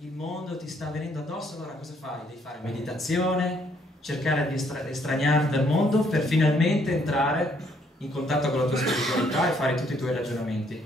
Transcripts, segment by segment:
il mondo ti sta venendo addosso, allora cosa fai? Devi fare meditazione, cercare di estra- estraniarti dal mondo per finalmente entrare in contatto con la tua spiritualità e fare tutti i tuoi ragionamenti.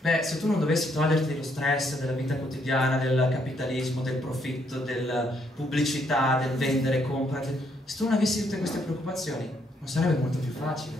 Beh, se tu non dovessi toglierti dello stress della vita quotidiana, del capitalismo, del profitto, della pubblicità, del vendere, compra, se tu non avessi tutte queste preoccupazioni, non sarebbe molto più facile.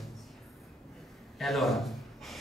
E allora,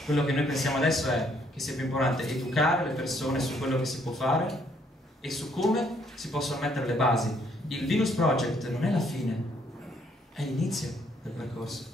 quello che noi pensiamo adesso è che sia più importante educare le persone su quello che si può fare e su come si possono mettere le basi. Il Venus Project non è la fine, è l'inizio del percorso.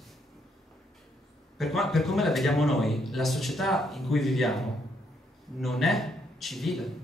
Per, qua, per come la vediamo noi, la società in cui viviamo non è civile.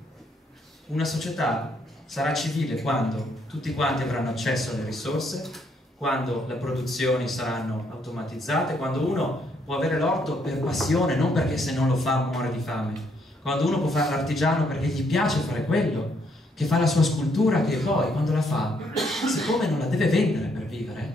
Una società sarà civile quando tutti quanti avranno accesso alle risorse, quando le produzioni saranno automatizzate, quando uno può avere l'orto per passione, non perché se non lo fa muore di fame, quando uno può fare l'artigiano perché gli piace fare quello, che fa la sua scultura, che poi quando la fa, siccome non la deve vendere per vivere,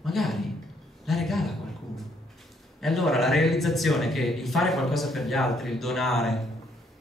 magari la regala a qualcuno. E allora la realizzazione che il fare qualcosa per gli altri, il donare,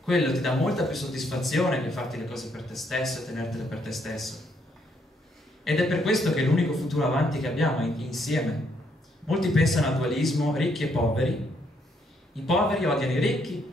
quello ti dà molta più soddisfazione che farti le cose per te stesso e tenertele per te stesso. Ed è per questo che l'unico futuro avanti che abbiamo è insieme. Molti pensano al dualismo ricchi e poveri. I poveri odiano i ricchi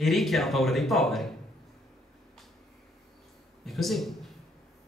i ricchi hanno paura dei poveri. È così,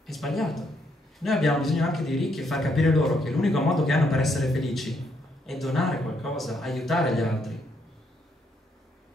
è sbagliato. Noi abbiamo bisogno anche dei ricchi e far capire loro che l'unico modo che hanno per essere felici è donare qualcosa, aiutare gli altri.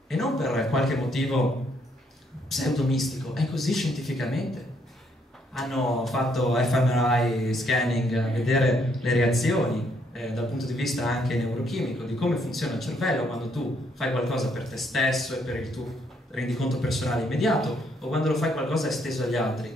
E non per qualche motivo pseudo-mistico, è così scientificamente. Hanno fatto fMRI scanning a vedere le reazioni eh, dal punto di vista anche neurochimico di come funziona il cervello quando tu fai qualcosa per te stesso e per il tuo rendiconto personale immediato o quando lo fai qualcosa esteso agli altri.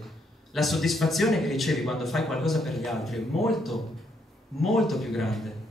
La soddisfazione che ricevi quando fai qualcosa per gli altri è molto, molto più grande.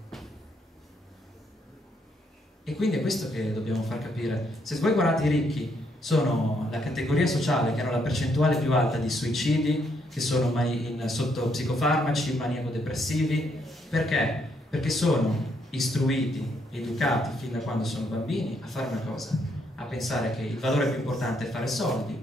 E quindi è questo che dobbiamo far capire. Se voi guardate i ricchi, sono la categoria sociale che hanno la percentuale più alta di suicidi, che sono in, sotto psicofarmaci, maniaco-depressivi. Perché? Perché sono istruiti, educati fin da quando sono bambini a fare una cosa, a pensare che il valore più importante è fare soldi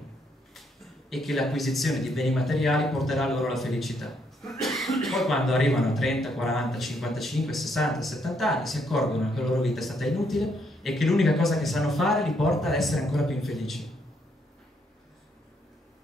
e che l'acquisizione di beni materiali porterà loro la felicità. Poi quando arrivano a 30, 40, 55, 60, 70 anni si accorgono che la loro vita è stata inutile e che l'unica cosa che sanno fare li porta ad essere ancora più infelici.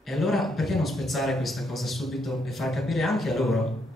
E allora perché non spezzare questa cosa subito e far capire anche a loro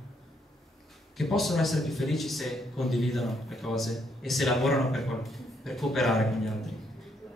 che possono essere più felici se condividono le cose e se lavorano per, per cooperare con gli altri?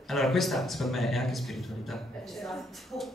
Allora questa secondo me è anche spiritualità. Esatto.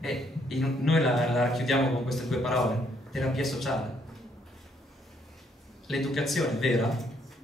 E in, noi la, la racchiudiamo con queste due parole, terapia sociale. L'educazione vera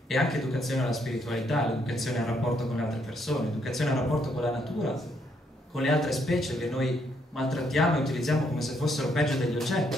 è anche educazione alla spiritualità, l'educazione al rapporto con le altre persone, l'educazione al rapporto con la natura, con le altre specie che noi maltrattiamo e utilizziamo come se fossero peggio degli oggetti.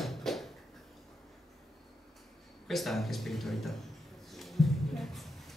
Questa è anche spiritualità.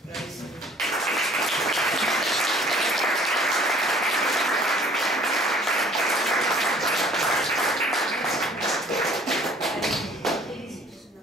Grazie.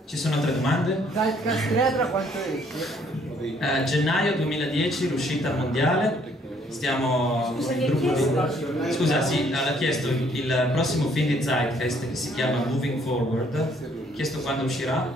Ci sono altre domande? Diecast Retro quanto esce? Eh, gennaio 2010 l'uscita mondiale. Stiamo Scusa, in gruppo di... Scusa, sì, ha chiesto il prossimo film di Zeitfest che si chiama Moving Forward. Chiesto quando uscirà?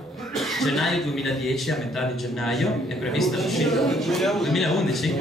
Gennaio 2010, a metà di gennaio, è prevista l'uscita. 2011?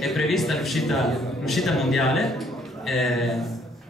È prevista l'uscita mondiale. Eh,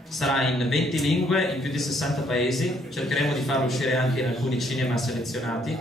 sarà in 20 lingue, in più di 60 paesi, cercheremo di farlo uscire anche in alcuni cinema selezionati,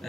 eh,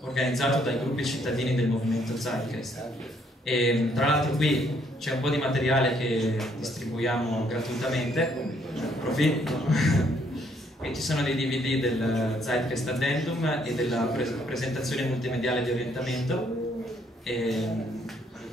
organizzato dai gruppi cittadini del movimento Zeitgeist. E, tra l'altro qui c'è un po' di materiale che distribuiamo gratuitamente, approfitto. e ci sono dei DVD del Zeitgeist Addendum e della presentazione multimediale di orientamento. E,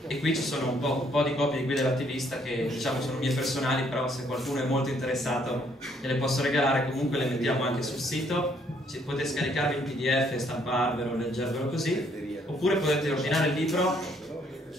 e qui ci sono un po', un po', di copie di guida dell'attivista che diciamo sono mie personali, però se qualcuno è molto interessato gliele posso regalare, comunque le mettiamo anche sul sito, ci potete scaricarvi il pdf, stamparvelo, leggervelo così, oppure potete ordinare il libro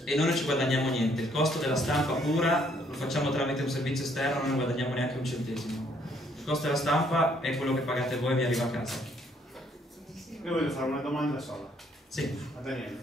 e noi non ci guadagniamo niente, il costo della stampa pura lo facciamo tramite un servizio esterno, non guadagniamo neanche un centesimo. Il costo della stampa è quello che pagate voi e vi arriva a casa. Io voglio fare una domanda sola. Sì. A Daniele.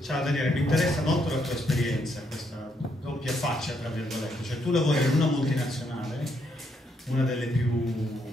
Ciao Daniele, mi interessa molto la tua esperienza, questa doppia faccia, tra virgolette. Cioè tu lavori in una multinazionale, una delle più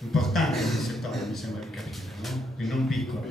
importanti del settore, mi sembra di capire, no? Quindi non piccola,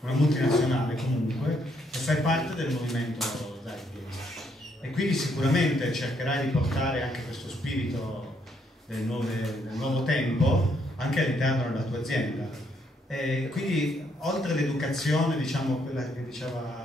una multinazionale comunque, e fai parte del movimento Zeitgeist. E quindi sicuramente cercherai di portare anche questo spirito del, nuove, del nuovo tempo anche all'interno della tua azienda e quindi oltre all'educazione, diciamo quella che diceva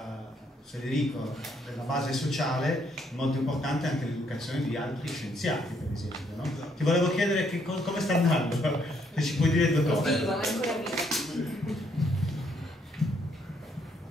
Federico, della base sociale, è molto importante anche l'educazione di altri scienziati, per esempio. No? Ti volevo chiedere che, come sta andando, se ci puoi dire due cose.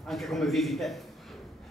Anche come vivi te.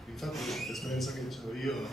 Infatti l'esperienza che ho io,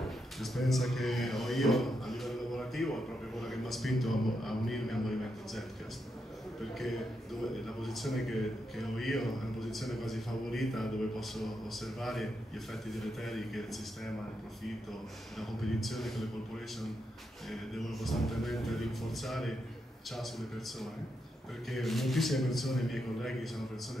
l'esperienza che ho io a livello lavorativo è proprio quella che mi ha spinto a unirmi al movimento Zcast perché dove, la posizione che, che, ho io è una posizione quasi favorita dove posso osservare gli effetti deleteri che il sistema, il profitto, la competizione che le corporation eh, devono costantemente rinforzare ha sulle persone. Perché moltissime persone, i miei colleghi, sono persone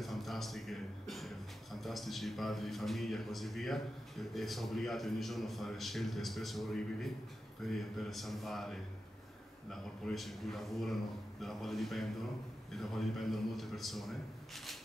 fantastiche, eh, fantastici padri di famiglia e così via e, e sono obbligati ogni giorno a fare scelte spesso orribili per, per salvare la corporation in cui lavorano, dalla quale dipendono e dalla quale dipendono molte persone.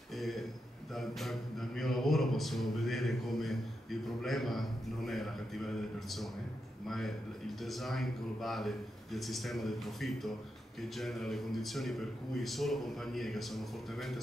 E da, da, dal mio lavoro posso vedere come il problema non è la cattiveria delle persone, ma è il design globale del sistema del profitto che genera le condizioni per cui solo compagnie che sono fortemente,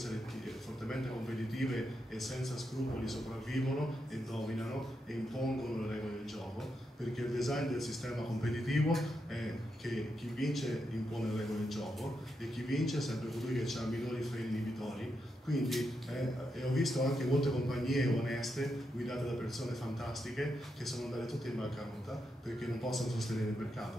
fortemente competitive e senza scrupoli sopravvivono e dominano e impongono le regole del gioco perché il design del sistema competitivo è che chi vince impone le regole del gioco e chi vince è sempre colui che ha minori freni inibitori. Quindi eh, ho visto anche molte compagnie oneste guidate da persone fantastiche che sono andate tutte in bancarotta perché non possono sostenere il mercato.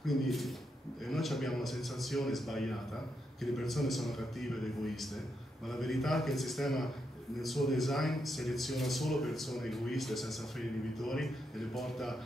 Quindi eh, noi abbiamo una sensazione sbagliata che le persone sono cattive ed egoiste, ma la verità è che il sistema nel suo design seleziona solo persone egoiste senza freni inibitori e le porta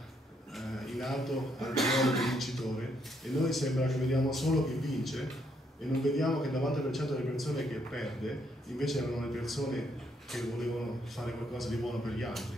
eh, in alto al ruolo del vincitore e noi sembra che vediamo solo chi vince e non vediamo che il 90% delle persone che perde invece erano le persone che volevano fare qualcosa di buono per gli altri.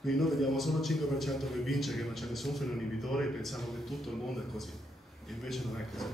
Quindi noi vediamo solo il 5% che vince, che non c'è nessun freno inibitore e pensiamo che tutto il mondo è così. Invece non è così.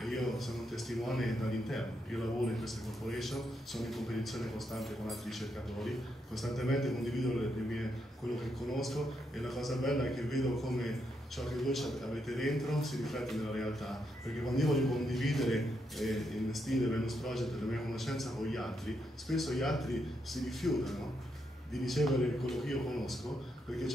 E io sono un testimone dall'interno. Io lavoro in queste corporation, sono in competizione costante con altri ricercatori, costantemente condivido mie, quello che conosco e la cosa bella è che vedo come ciò che voi avete dentro si riflette nella realtà, perché quando io voglio condividere eh, in stile Venus Project la mia conoscenza con gli altri, spesso gli altri si rifiutano di ricevere quello che io conosco, perché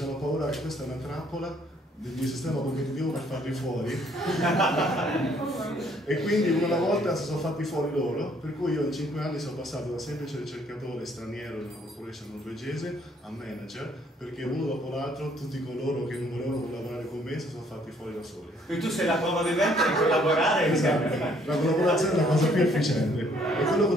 hanno paura che questa è una trappola del mio sistema competitivo per farli fuori. E quindi una volta si sono fatti fuori loro per cui io in 5 anni sono passato da semplice ricercatore straniero in una corporation norvegese a manager perché uno dopo l'altro tutti coloro che non volevano collaborare con me si sono fatti fuori da soli. Quindi tu sei la prova vivente di collaborare esatto. la collaborazione è la cosa più efficiente. E quello che ho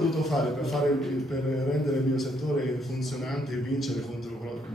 dovuto fare per, fare per rendere il mio settore funzionante e vincere contro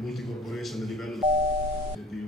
multi corporation a livello di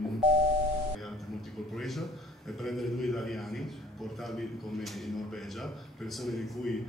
Corporation e prendere due italiani, portarli con me in Norvegia, persone di cui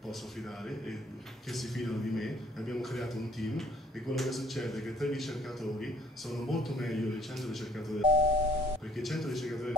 posso fidare e che si fidano di me. Abbiamo creato un team e quello che succede è che tre ricercatori sono molto meglio dei 100 ricercatori perché i 100 ricercatori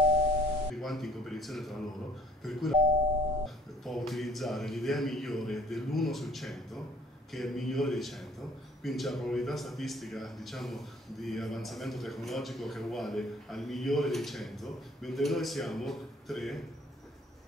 di quanti in competizione tra loro, per cui la può utilizzare l'idea migliore dell'1 su 100 che è il migliore dei 100 quindi c'è la probabilità statistica diciamo, di avanzamento tecnologico che è uguale al migliore dei 100, mentre noi siamo tre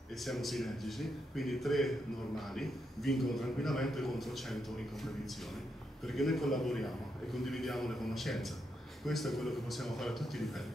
e siamo sinergici, quindi tre normali vincono tranquillamente contro 100 in competizione, perché noi collaboriamo e condividiamo le conoscenze. Questo è quello che possiamo fare a tutti i livelli.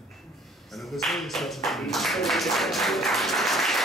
È una questione di spazio Altre,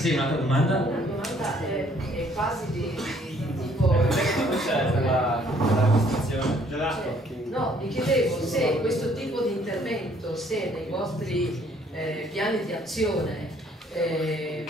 sì, un'altra domanda? La domanda è, è quasi di, di tipo... Cos'è la, restrizione? Cioè, no, mi chiedevo se questo tipo di intervento, se nei vostri eh, piani di azione eh,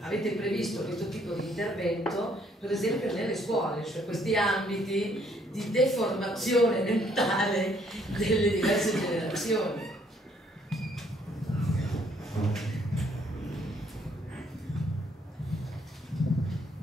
avete previsto questo tipo di intervento, per esempio nelle scuole, cioè questi ambiti di deformazione mentale delle diverse generazioni.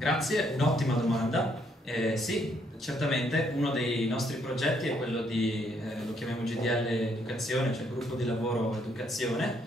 Grazie, un'ottima domanda. Eh, sì, certamente uno dei nostri progetti è quello di, eh, lo chiamiamo GDL Educazione, cioè Gruppo di Lavoro Educazione.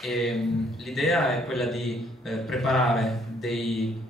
E, mh, l'idea è quella di eh, preparare dei,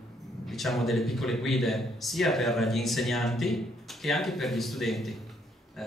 diciamo, delle piccole guide sia per gli insegnanti che anche per gli studenti. Eh,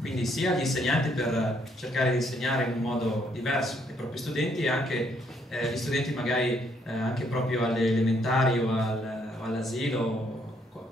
quindi sia gli insegnanti per cercare di insegnare in un modo diverso ai propri studenti e anche eh, gli studenti magari eh, anche proprio alle elementari o, al, all'asilo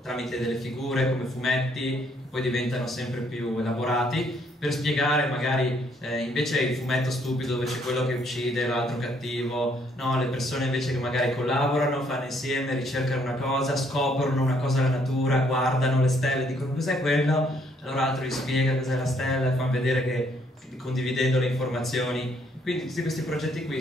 tramite delle figure come fumetti poi diventano sempre più elaborati per spiegare magari eh, invece il fumetto stupido dove c'è quello che uccide, l'altro cattivo, no, le persone invece che magari collaborano, fanno insieme, ricercano una cosa, scoprono una cosa della natura, guardano le stelle, dicono cos'è quello, allora l'altro gli spiega cos'è la stella, fanno vedere che condividendo le informazioni. Quindi tutti questi progetti qui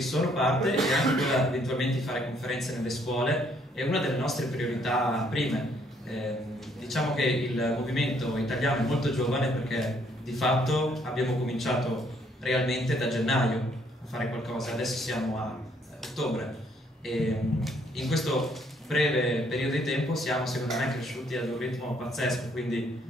sono parte e anche quella eventualmente di fare conferenze nelle scuole è una delle nostre priorità prime. Eh, diciamo che il movimento italiano è molto giovane perché di fatto abbiamo cominciato realmente da gennaio a fare qualcosa, adesso siamo a eh, ottobre. E mm, in questo breve periodo di tempo siamo secondo me cresciuti ad un ritmo pazzesco, quindi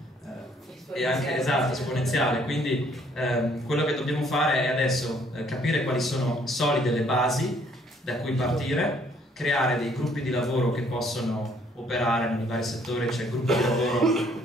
eh, è anche esatto, esponenziale, quindi ehm, quello che dobbiamo fare è adesso eh, capire quali sono solide le basi da cui partire, creare dei gruppi di lavoro che possono operare nei vari settori, c'è il gruppo di lavoro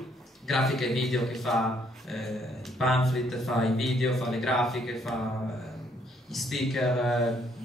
grafica e video che fa eh, i pamphlet, fa i video, fa le grafiche, fa eh, gli sticker, eh,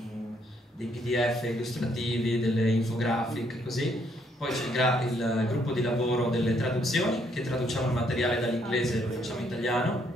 dei pdf illustrativi, delle infografiche, così. Poi c'è il, il, gruppo di lavoro delle traduzioni, che traduciamo il materiale dall'inglese e lo facciamo in italiano.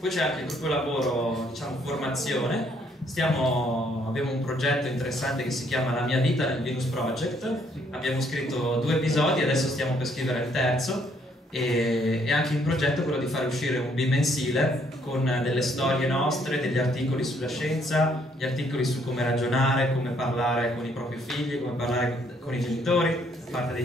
Poi c'è anche il gruppo di lavoro, diciamo, formazione, Stiamo, abbiamo un progetto interessante che si chiama La mia vita nel Venus Project. Abbiamo scritto due episodi, adesso stiamo per scrivere il terzo. E, e anche in progetto quello di fare uscire un bimensile con delle storie nostre, degli articoli sulla scienza, gli articoli su come ragionare, come parlare con i propri figli, come parlare con i genitori, parte dei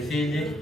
figli.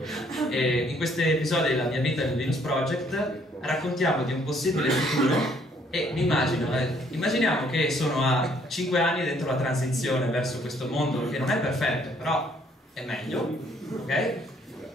E in questi episodi della mia vita nel Venus Project raccontiamo di un possibile futuro e mi immagino, eh, immaginiamo che sono a 5 anni dentro la transizione verso questo mondo che non è perfetto, però è meglio, ok?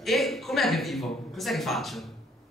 E com'è che vivo? Cos'è che faccio?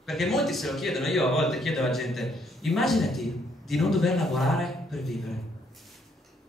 Perché molti se lo chiedono, io a volte chiedo alla gente, immaginati di non dover lavorare per vivere.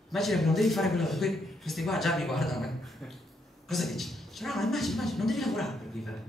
Immagina che non devi fare quello, que- questi qua già mi guardano, eh. cosa dici? Dice, no, ma immagina, immagina, non devi lavorare per vivere.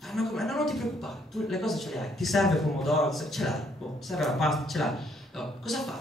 Ah, come? No, non ti preoccupare, tu le cose ce le hai, ti serve pomodoro, ce l'hai, oh, serve la pasta, ce l'hai. Oh, cosa fa?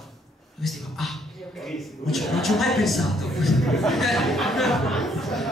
Questi qua, ah, non ci, non ci ho mai pensato.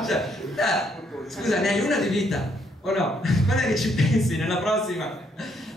cioè, eh, scusa, ne hai una di vita, o no? Quando è che ci pensi nella prossima?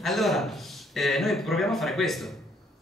Allora, eh, noi proviamo a fare questo.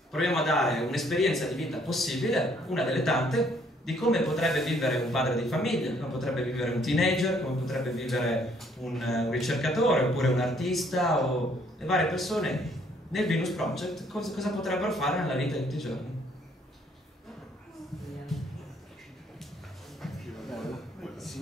Proviamo a dare un'esperienza di vita possibile, una delle tante, di come potrebbe vivere un padre di famiglia, come potrebbe vivere un teenager, come potrebbe vivere un, un ricercatore oppure un artista o le varie persone nel Venus Project, cosa, cosa potrebbero fare nella vita di tutti i giorni.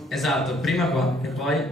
Esatto, prima qua e poi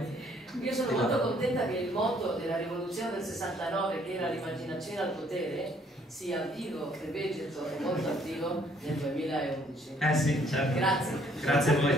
io sono molto contenta che il motto della rivoluzione del 69, che era l'immaginazione al potere, sia vivo e vegeto e molto attivo nel 2011. Eh sì, certo. Grazie. Grazie a voi.